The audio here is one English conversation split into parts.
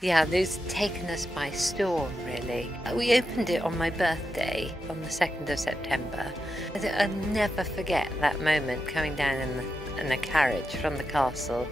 Yeah, it's taken us by storm, really. Uh, we opened it on my birthday on the 2nd of September. I'll never forget that moment coming down in, the, in a carriage from the castle,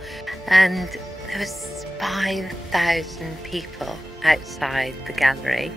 and there was 5,000 people outside the gallery,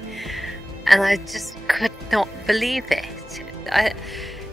and I just could not believe it. I,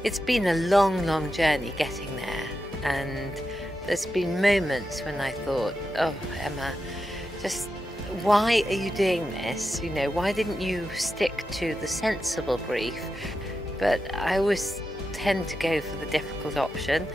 it's been a long, long journey getting there, and there's been moments when I thought, oh, Emma, just why are you doing this? You know, why didn't you stick to the sensible brief? But I always tend to go for the difficult option.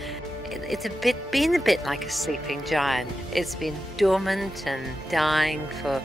It's a bit been a bit like a sleeping giant. It's been dormant and dying for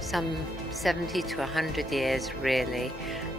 some 70 to 100 years, really,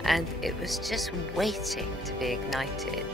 and it was just waiting to be ignited.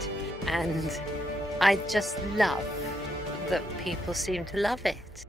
And I just love that people seem to love it.